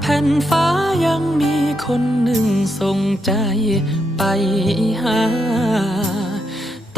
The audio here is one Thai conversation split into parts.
แผ่นฟ้ายังมีคนหนึ่งส่งใจไปหา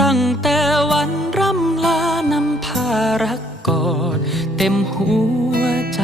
ตั้งแต่วันร่ำลานำพารักกอดเต็มหัวใจ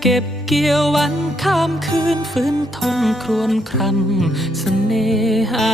เก็บเกี่ยววันข้ามคืนฟื้นทนครวนครำเสน่หา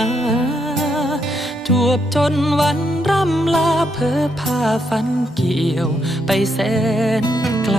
จวบจนวันร่ำลาเพอพาฝันเกี่ยวไปแสนไกล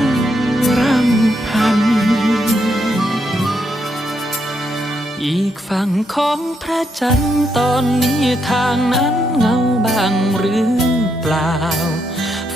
อีกฝั่งของพระจันทร์ตอนนี้ทางนั้นเงาบางหรือเปล่า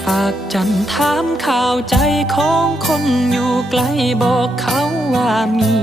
ฝากจันทร์ถามข่าวใจของคนอยู่ไกลบอกเขาว่ามี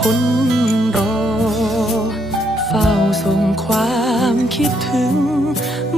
คนรอ เฝ้าส่งความคิดถึง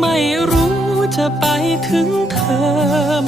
ไม่รู้จะไปถึงเธอ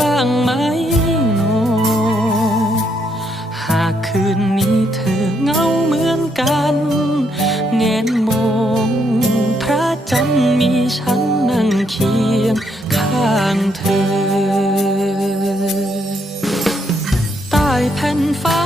บ้างไหมโนหากคืนนี้ เคียงข้างเธอ ใต้แผ่นฟ้า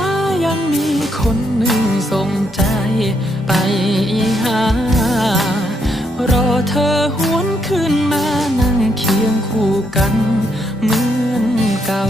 ยังมีคนหนึ่งส่งใจไปหา รอเธอหวนขึ้นมานั่งเคียงคู่กันเหมือนเก่า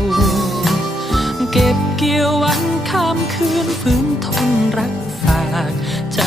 เก็บเกี่ยววันข้ามคืนฝืนทนรักฝากใจ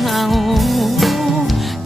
เหงา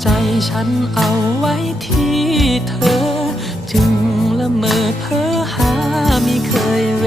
ใจฉันเอาไว้ที่ ละเมอเพ้อหาไม่เคยเว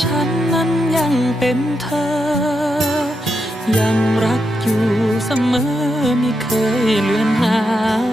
ฉันนั้นยังเป็นเธอ ยังรักอยู่เสมอไม่เคยเลือนหาย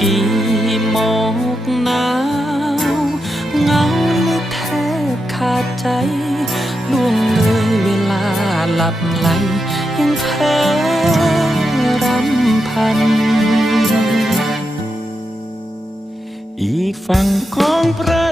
กี่หมอกหนาวเงาลึกแทบขาดใจล่วงเลยเวลาหลับไหลยังเพ้อรำพัน อีกฝั่งของพระจันทร์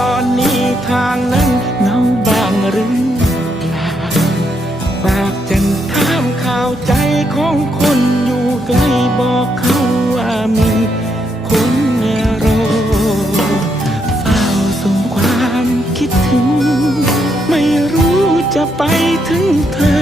ตอนนี้ทางนั้นเงาบางหรือเปล่าฝากจันถามข่าวใจของคนอยู่ไกลบอกเขาว่ามีคนรอเฝ้าส่งความคิดถึง ไม่รู้จะไปถึงเธอ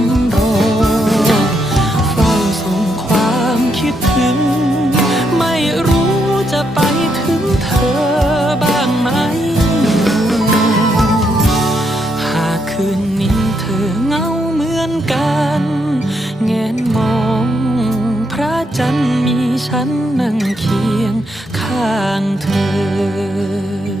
ข้างเธอ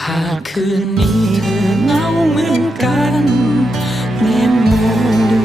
หากคืนนี้เธอเหงาเหมือนกันแงนมองดู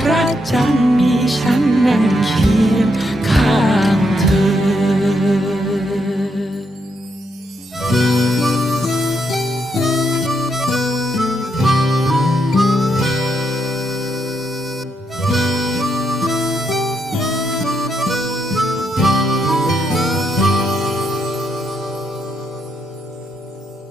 พระจันทร์มีฉันนั่งเคียงข้าง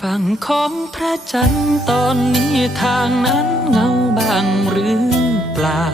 ฝั่งของพระจันทร์ตอนนี้ทางนั้นเงาบางหรือเปล่า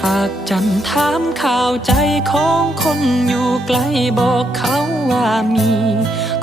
ฝากจันถามข่าวใจของคนอยู่ไกลบอกเขาว่ามี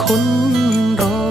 คนรอ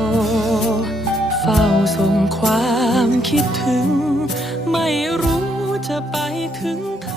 เฝ้าส่งความคิดถึง ไม่รู้จะไปถึงเธ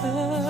อ